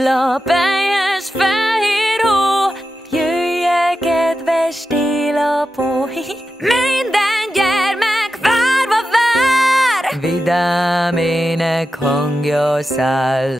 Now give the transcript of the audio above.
hull a teljes fehér hó, jöjjel kedves télapó, minden gyermek várva vár, vidám ének hangja száll.